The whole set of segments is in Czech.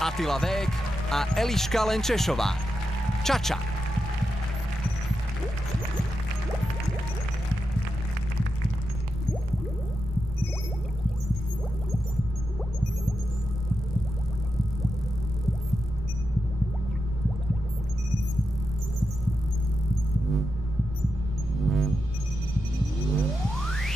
Atila Vék a Eliška Lenčešová. Čača.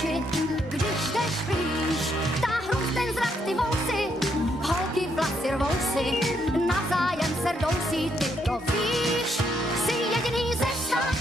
Kůži, když jdeš blíž, táhnou ten zrak ty vousy, holky vlasy rvou si, navzájem se rdousí, ty to víš, jsi jediný ze sta,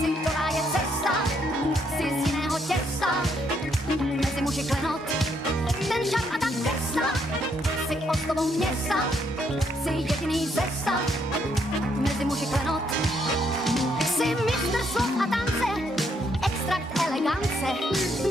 jsi která je cesta, jsi z jiného těsta, mezi muži klenot, ten šat a ta gesta, jsi ozdobou města, elegance,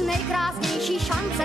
nejkrásnější šance,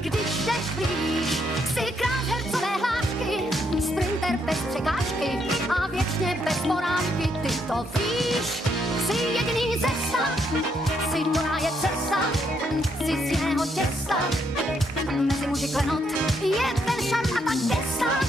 když jdeš blíž. Jsi král hercové hlášky, sprinter bez překážky a věčně bez porážky, ty to víš. Jsi jediný ze sta, jsi která je cesta, jsi z jiného těsta, mezi muži klenot. Je ten šarm a ta gesta,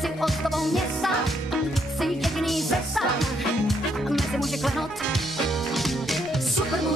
jsi ozdobou města, jsi jediný ze sta, mezi muži klenot.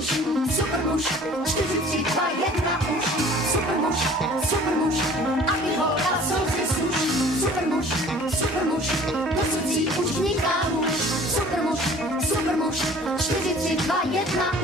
Super muž, super muž, 4, 3, 2, 1 už. Super muž, super muž, a ty holka slzy suš. Super muž, super muž, si už muž. Super muž, super muž, 4, 3, 2, 1 už.